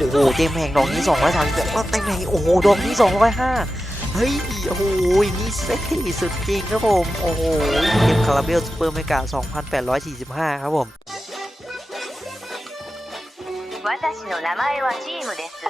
โอ้โหเต็มแห่งดอกนี้2 3 0แล้วเต็มแห่งโอ้โหดอกนี้205เฮ้ยโอ้โหนี่เซ็กสุดจริงครับผมโอ้โหเก็บคาราเบลซูเปอร์เมกา2,845ครับผม 私の名前はチームです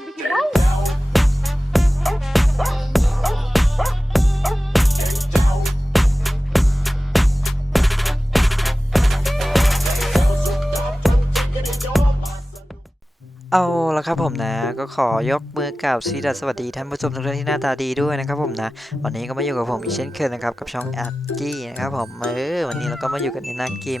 เอาละครับผมนะ ก็ขอยกมือกล่าวซีดัสสวัสดีท่านผู้ชมทุกท่านที่หน้าตาดีด้วยนะครับผมนะ วันนี้ก็มาอยู่กับผมอีกเช่นเคยนะครับ กับช่องอาร์กี้นะครับผมเออวันนี้เราก็มาอยู่กันในหน้าเกม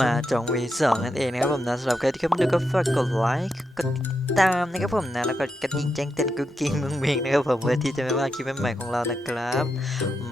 มาจองวีสองนั่นเองนะครับผมนะสำหรับใครที่เข้ามาดูก็ฝากกดไลค์กดติดตามนะครับผมนะแล้วก็กระดิ่งแจ้งเตือนกุ๊กกิ๊งมึงเบงนะครับผมเพื่อที่จะไม่พลาดคลิปใหม่ๆของเรานะครับ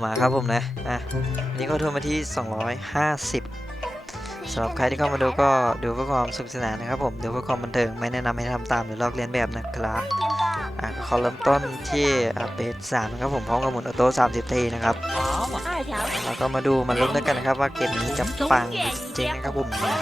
มาครับผมนะอะนนี้ก็ทัวร์มาที่ 250 สำหรับใครที่เข้ามาดูก็ดูเพื่อความสนุกสนานนะครับผมดูเพื่อความบันเทิงไม่แนะนำให้ทำตามหรือลอกเลียนแบบนะครับอะก็ขอเริ่มต้นที่เบสสามนะครับผมพร้อมกับหมุนออโต้30ทีนะครับแล้วก็มาดูมาลุ้นด้วยกันนะครับ ว่าเกมนี้จะปังจริงนะครับผมนะ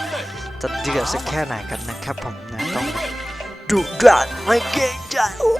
จะเดือดสักแค่ไหนกันนะครับผมนะต้องดุดันไม่เกรงใจอ้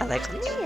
อะไรครับเนี่ย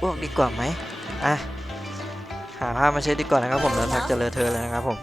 อ้วกดีกว่าไหมอะ หาผ้ามาเช็ดดีกว่านะครับผมเดินทักจะเลอะเทอะเลยนะครับผม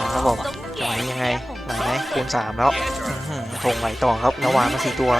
นะครับผมจังหวะนี้ยังไงไหลไหมคูณสามแล้วถงไหลต่อครับนาวามาสี่ตัว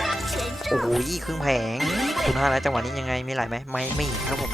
โอ้โหครึ่งแผงคูณห้าแล้วจังหวะนี้ยังไงมีไหลไหมไม่ไมีครับผม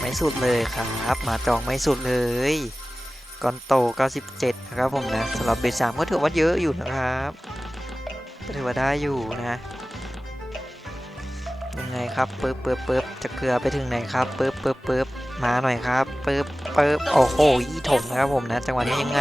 ไม่สุดเลยครับ มาจองไม่สุดเลยก่อนโต 97 นะครับผมนะสำหรับเบสสามก็ถือว่าเยอะอยู่นะครับถือว่าได้อยู่นะยังไงครับเปึ๊บปึ๊บปึ๊บจะเกลือไปถึงไหนครับเปึ๊บปึ๊บปึ๊บ มาหน่อยครับปึ๊บปึ๊บโอ้โหยี่ถงนะครับผมนะจังหวะนี้ยังไง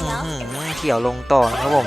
อื้อหือเขี่ยวลงต่อนะครับผม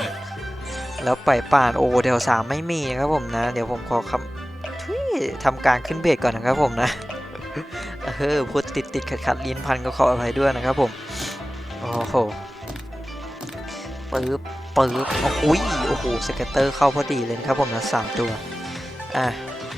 แล้วไปป่านโอแถวสามไม่มีนะครับผมนะ เดี๋ยวผมขอคำทุยทำการขึ้นเบรกก่อนนะครับผมนะเออพูดติดติดขัดขัดลิ้นพันก็ขออภัยด้วยนะครับผมโอ้โหปึ๊บปึ๊บโอ้โหยโอ้โหสเก็ตเตอร์เข้าพอดีเลยนะครับผมนะสามตัวอะ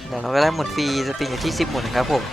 เดี๋ยวเราก็ได้หมุนฟรีสปินอยู่ที่ 10 หมุนนะครับผม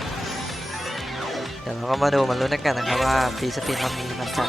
ดี๋ยวเราก็มาดูมันลุ้นกันนะครับว่าฟรีสปินรอบนี้มันจะ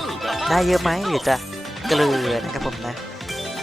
ได้เยอะไหมหรือจะเกลือนะครับผมนะ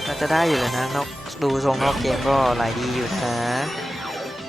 น่าจะได้อยู่เลยนะนอกดูทรงนอกเกมก็ไหลดีอยู่นะ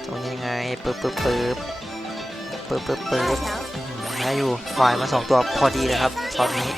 ตรงยังไงปึ๊บปึ๊บปึ๊บปึ๊บปึ๊บปึ๊บได้อยู่ฝ่ายมาสองตัวพอดีเลยครับช็อตนี้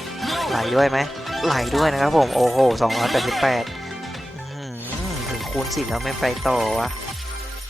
ไหลด้วยไหมไหลด้วยนะครับผมโอ้โห288อื้อหือถึงคูณ10แล้วไม่ไปต่อวะ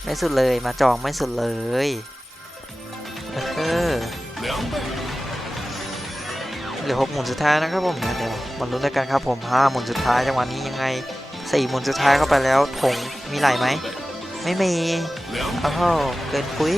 ไม่สุดเลยมาจองไม่สุดเลย เหลือหกหมุนสุดท้ายนะครับผมนะเดี๋ยวมาลุ้นด้วยกันครับผมห้าหมุนสุดท้ายจังหวะนี้ยังไงสี่หมุนสุดท้ายเข้าไปแล้วถงมีไหลไหมไม่มีเอ้าเกินปุ้ย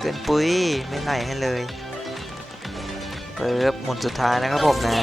เกินปุ้ยไม่ไหลให้เลยเปิบหมุนสุดท้ายนะครับผมนะ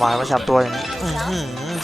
วายมาสับตัวอย่างนี้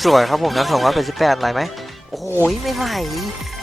สวยครับผมนะสองร้อยแปดสิบแปดไหลไหมโอ้โหไม่ไหล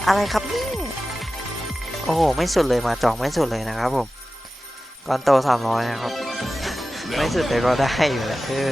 อะไรครับนี่โอ้โหไม่สุดเลยมาจองไม่สุดเลยนะครับผมก้อนโตสามร้อยนะครับ ไม่สุดแต่ก็ได้อยู่แหละเออ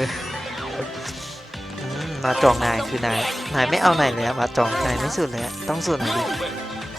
อืมมาจองนายคือนายนายไม่เอาไหนเลยอะมาจองนายไม่สุดเลยอะต้องสุดหน่อยดิ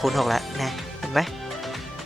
คูณหกแล้วแน่เห็นไหม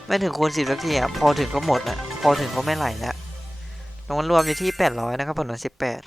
ไม่ถึงคูณสิบสักทีอะพอถึงก็หมดอะพอถึงก็ไม่ไหลแล้วรางวัลรวมอยู่ที่แปดร้อยนะครับผลสิบแปด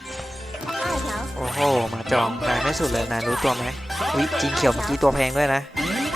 โอ้โหมาจองนายไม่สุดเลยนายรู้ตัวไหมอุ้ยจีนเขียวเมื่อกี้ตัวแพงด้วยนะอืม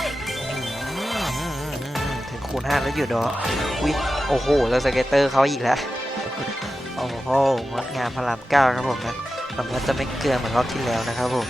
อืมอืมอืมถึงคูณห้าแล้วอยู่ดอกอุ้ยโอ้โหแล้วสเก็ตเตอร์เขาอีกแล้ว โอ้โหงดงามพระรามเก้าครับผมนะหวังว่าจะไม่เกลือเหมือนรอบที่แล้วนะครับผม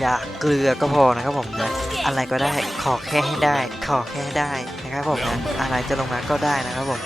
อย่าเกลือก็พอนะครับผมนะอะไรก็ได้ขอแค่ให้ได้ ขอแค่ให้ได้นะครับผมนะอะไรจะลงมาก็ได้นะครับผม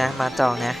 นะมาจองนะ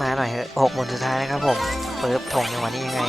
มาหน่อยเถอะหกหมุนสุดท้ายนะครับผมเปึ๊บถงอย่างวันนี้ยังไง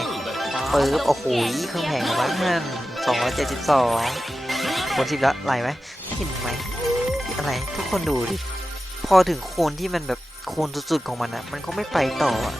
เปึ๊บโอ้โหเครื่องแผงของมันสองร้อยเจ็ดสิบสองบนสิบละไหลไหมเห็นไหมอะไรทุกคนดูดิพอถึงโคนที่มันแบบ คนสุดๆของมันอะมันก็ไม่ไปต่ออะ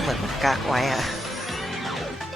เหมือนมันกากไว้อะ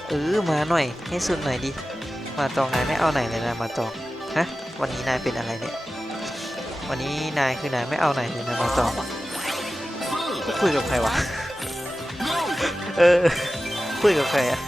เออมาหน่อยให้สุดหน่อยดิ มาจองนายไม่เอาไหนเลยนะมาจองฮะวันนี้นายเป็นอะไรเนี่ย วันนี้นายคือนายไม่เอาไหนเลยนะมาจองคุยกับใครวะเออคุยกับใครอะ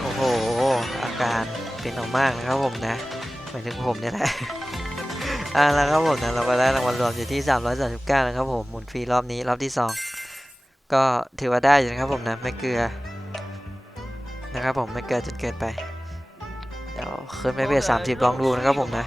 โอ้โหอาการเป็นออกมากนะครับผมนะหมายถึงผมเนี่ยแหละ อ่าแล้วครับผมนะเราก็ได้รางวัลรวมอยู่ที่ 339นะครับผมหมุนฟรีรอบนี้รอบที่ 2 ก็ถือว่าได้อยู่นะครับผมนะไม่เกลือนะครับผมไม่เกลือจนเกินไปเดี๋ยวขึ้นไปเบสสามสิบลองดูนะครับผมนะ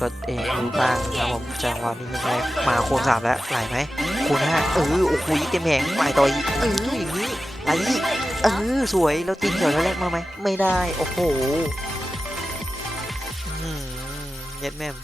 กดเองดูบ้างนะครับผมจังหวะนี้ยังไงมาคูณสามแล้วไหลไหมคูณห้าเออโอ้โหเต็มแหงไหลต่ออีกเอออย่างนี้ไหลอีกเออสวยแล้วตีเขียวแล้วแรกมาไหมไม่ได้โอ้โหเย็ดแม่ม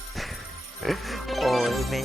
โอ้ยไม่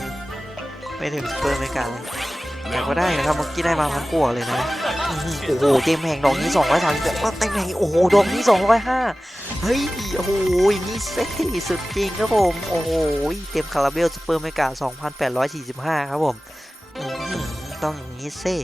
ไม่ถึงสเปอร์ไม่กล้าเลยแต่ก็ได้นะครับเมื่อกี้ได้มาพันกว่าเลยนะอื้อหือโอ้โหเต็มแหงดอกนี้สองร้อยสามสิบก็เต็มแหงโอ้โหดอกนี้สองร้อยห้าเฮ้ยโอ้โหอย่างนี้เซ่สุดจริงครับผมโอ้โหเต็มคาราเบลสเปอร์ไม่กล้าสองพันแปดร้อยสี่สิบห้าครับผมอื้อหือต้องอย่างนี้เซ่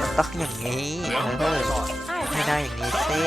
มันต้องอย่างนี้เออไม่ได้อย่างนี้เซ่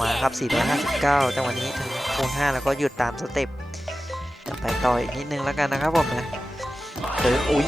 มาครับ 459จังหวะนี้ถึงคูณ5แล้วก็หยุดตามสเต็ป ไปต่ออีกนิดนึงแล้วกันนะครับผมนะเอออุ้ย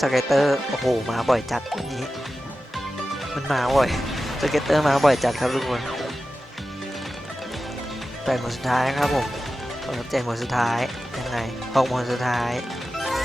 สเกตเตอร์โอ้โหมาบ่อยจัดวันนี้ มันมาบ่อยสเกตเตอร์มาบ่อยจัดครับทุกคนแปดหมดสุดท้ายครับผมเปิดเจ็ดหมดสุดท้ายยังไงหกหมดสุดท้าย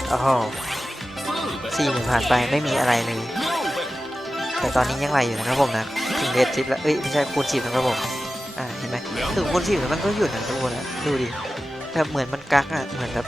โอ้โหสี่หมื่นผ่านไปไม่มีอะไรเลยแต่ตอนนี้ยังไหลอยู่นะครับผมนะถึงเดทชิปแล้วเอ้ยไม่ใช่คูณสิบนะครับผมอ่าเห็นไหมถึงคูณสิบแล้วมันก็หยุดนะทุกคนนะดูดิ แบบเหมือนมันกักอะเหมือนแบบ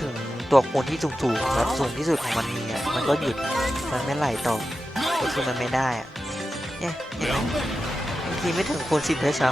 ถึงตัวคูณที่สูงสูงๆแบบสูงที่สุดของมันมีอะมันก็หยุดมันไม่ไหลต่อก็คือมันไม่ได้อะเนี่ยเห็นไหมบางทีไม่ถึงคูณสิบด้วยซ้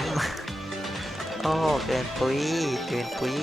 ำโอ้เกินปุ้ยเกินปุ้ย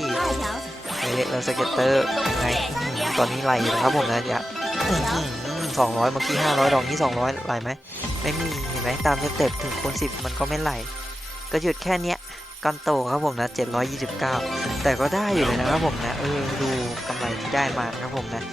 เฮ้ยเราสเก็ตเตอร์ยังไงตอนนี้ไหลอยู่นะครับผมนะย่าสองร้อยเมื่อกี้ห้าร้อยดอกนี้สองร้อยไหลไหมไม่มีเห็นไหมตามสเต็ปถึงคูณสิบมันก็ไม่ไหลก็หยุดแค่เนี้ย ก้อนโตครับผมนะ 729 แต่ก็ได้อยู่เลยนะครับผมนะ เออ ดูกำไรที่ได้มานะครับผมนะ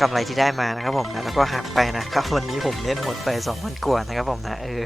กำไรที่ได้มานะครับผมนะ แล้วก็หักไปนะครับ วันนี้ผมเล่นหมดไป 2,000 กว่านะครับผมนะ เออ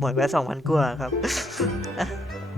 หมดไป 2,000 กว่าครับ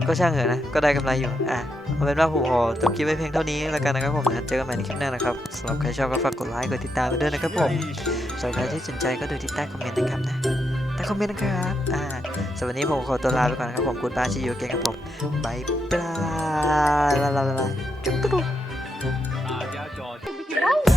ก็ช่างเถอะนะ ก็ได้กำไรอยู่ อะเอาเป็นว่าผมขอจบคลิปไว้เพียงเท่านี้แล้วกันนะครับผมนะ เจอกันใหม่ในคลิปหน้านะครับสำหรับใครชอบก็ฝากกดไลค์ กดติดตามไปด้วยนะครับผมสำหรับใครที่สนใจก็ดูที่ใต้คอมเมนต์นะครับนะ คอมเมนต์นะครับอ่าสำหรับวันนี้ผมขอตัวลาไปก่อนครับผมคุณปาชิโยเกนครับผมบายบายลาลาลาจุ๊บตุ๊บ